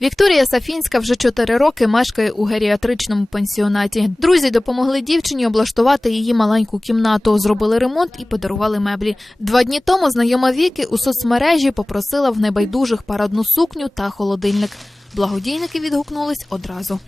Вікторія Сафінська вже чотири роки мешкає у геріатричному пансіонаті. Друзі допомогли дівчині облаштувати її маленьку кімнату, зробили ремонт і подарували меблі. Два дні тому знайома Віки у соцмережі попросила в небайдужих парадну сукню та холодильник. Благодійники відгукнулись одразу.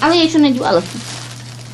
Але я ще не одягалася.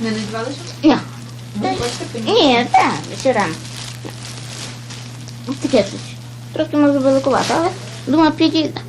Не надівалися? Ні. Ні, так, ще рано. Таке щось. Трохи може великувато, але думаю, підійде.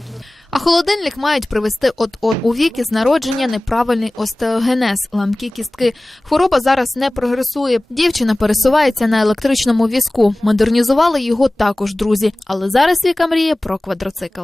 А холодильник мають привезти от от у віки з народження неправильний остеогенез, ламкі кістки. Хвороба зараз не прогресує. Дівчина пересувається на електричному візку. Модернізували його також друзі. Але зараз Віка мріє про квадроцикл.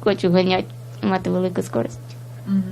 Хочу ганяти, мати велику скорість.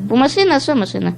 Бо машина, що машина?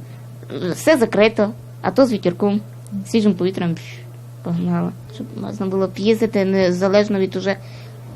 Все закрито, а то з вітерком, свіжим повітрям погнала. Щоб можна було б їздити незалежно від уже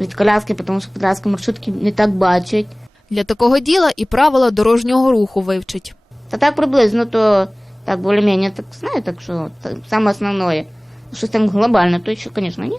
від коляски, тому що коляски маршрутки не так бачать. Для такого діла і правила дорожнього руху вивчить. Та так приблизно, то так більш-менш так знаю, так що так, саме основне. Щось там глобальне, то що, звісно, ні.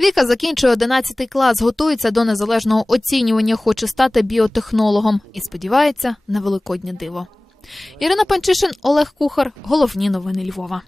Віка закінчує 11 клас, готується до незалежного оцінювання, хоче стати біотехнологом і сподівається на великоднє диво. Ірина Панчишин, Олег Кухар. Головні новини Львова.